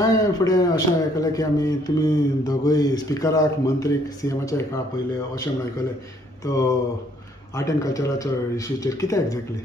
कांय फुडें अशें आयकलें की आमी तुमी दोगूय स्पिकराक मंत्रीक सी एका हेका अशें म्हण आयकलें तो आर्ट एंड कल्चराच्या इश्यूचेर कितें एक्झॅक्टली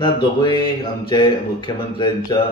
ना दोगूय आमचे मुख्यमंत्र्यांच्या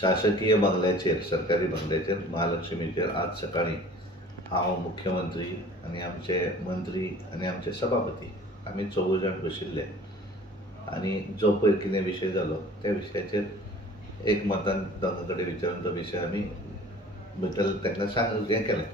शासकीय बंगल्याचेर सरकारी बंगल्याचेर महालक्ष्मीचेर आज सकाळी हांव मुख्यमंत्री आनी आमचे मंत्री आनी आमचे सभापती आमी चौगूय जाण बशिल्ले. आनी जो पयर कितें विशय जालो त्या विशयाचेर एक मतान दोगां कडेन विचारून तो विशय आमी भितर तांकां सांग हें केलें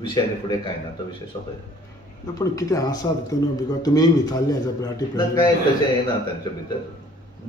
विशय आनी फुडें कांय ना तो विशय सोंपयलो पूण कितें आसा तितून बिकॉज तुमी विचारलें एज अ ना कांय तशें येना तांच्या भितर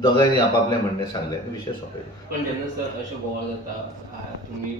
दोगांयनी आपापलें म्हणणें सांगलें आनी विशय सोंपयलो पण जेन्ना सर अशें बोवाळ जाता आ, तुम्ही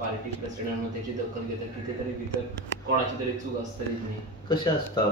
पार्टी प्रेसिडेंट म्हणून त्याची दखल घेता कितें तरी भितर कोणाची तरी चूक आसतलीच न्ही. कशें आसता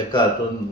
एका हातून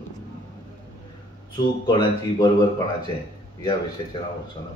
चूक कोणाची बरोबर कोणाचें ह्या विशयाचेर हांव वचना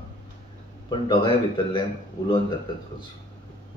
पण दोगांय भितरल्यान उलोवन जातकच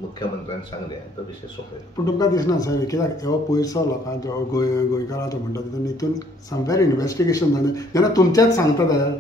मुख्यमंत्र्यान सांगलें तो विशय सोंपयलो पूण तुमकां दिसना सर कित्याक हो पयसो लोकांचो गोंय गोंयकारांचो म्हणटा तितून हितून समवेर इन्वेस्टिगेशन जालें जेन्ना तुमचेच सांगता जाल्यार?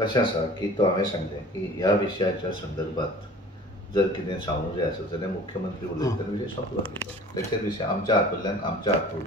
कशें आसा की तो हांवें सांगलें की ह्या विशयाच्या संदर्भात जर कितें सांगूं जाय आसत जाल्यार मुख्यमंत्री उलयता विशय सोंपलो तेचेर विशय आमच्या हातूंतल्यान आमच्या हातून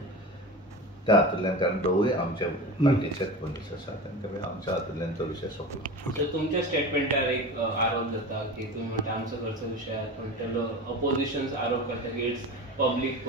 त्या हातूंतल्यान कारण दोवूय आमच्या पार्टीचेच मनीस आसात आनी त्यामुळे आमच्या हातूंतल्यान तो विशय सोंपलो तुमच्या स्टेटमेंटार एक आरोप जाता की तुम्ही म्हणटा आमचो खर्च विशय तेलो अपोजिशन आरोप करता की इट्स पब्लीक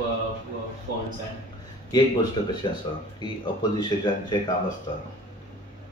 फंड्स अँड एक गोष्ट कशी आसा की अपोजिशनाचें काम आसता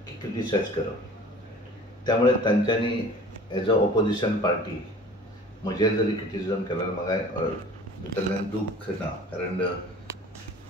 की क्रिटिसायज करप त्यामुळे तांच्यांनी एज अ ऑपोजिशन पार्टी म्हजेर जरी क्रिटिसिजम केल्यार म्हाका भितरल्यान दूख ना कारण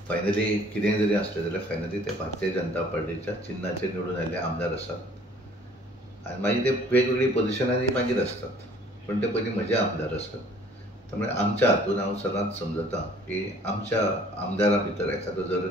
फायनली कितेंय जरी असलें जाल्यार फायनली ते भारतीय जनता पार्टीच्या चिन्हाचेर निवडून आयिल्ले आमदार आसात आनी मागीर ते वेगवेगळी पोजिशनांनी मागीर आसतात पण ते पयलीं म्हजे आमदार आसात त्यामुळे आमच्या हातून हांव सदांच समजता की आमच्या आमदारा भितर एखादो जर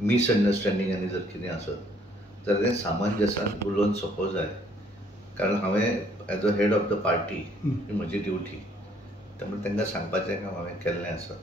मिसअंडरस्टँडींग आनी जर कितें आसत जाल्यार तें सामंजसान उलोवन सोंपोवं जाय कारण हांवें as a head of the party ही म्हजी ड्युटी त्यामुळे तांकां सांगपाचें काम हांवें केल्लें आसा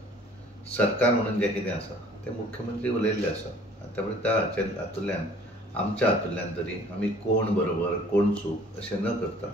सरकार म्हणून जें कितें आसा तें मुख्यमंत्री उलयल्ले आसा आनी त्यामुळे त्या हाचे हातूंतल्यान आमच्या हातूंतल्यान तरी आमी कोण बरोबर कोण चूक अशें न करता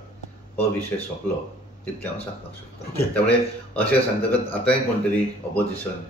हो विशय सोंपलो तितलें हांव सांगपाक सोदतां त्यामुळे अशें सांगतकच आतांय कोण तरी ऑपोजिशन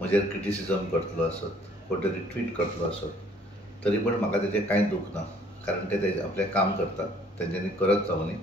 म्हजेर क्रिटिसिजम करतलो आसत कोण तरी ट्वीट करतलो आसत तरी पण म्हाका तेजें कांय दूख ना. कारण ते तेजें आपलें काम करतात तेंच्यांनी करत जावनी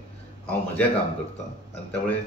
हांव म्हजें काम करतां आनी त्यामुळे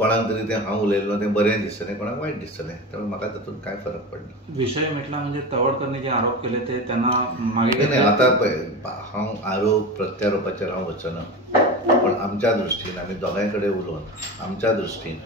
कोणाक तरी तें हांव उलयल्लो तें बरें दिसतलें कोणाक वायट दिसतलें त्यामुळे म्हाका तातूंत कांय फरक पडना. विषय म्हटला म्हणजे तवडकरने जे आरोप केले ते त्यांना मागे नाही नाही आता पळय हांव आरोप प्रत्यारोपाचेर हांव वचना. पण आमच्या दृश्टीन आमी दोगांय कडेन उलोवन आमच्या दृश्टीन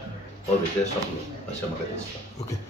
हो विशय सोंपलो अशें म्हाका दिसता. ओके.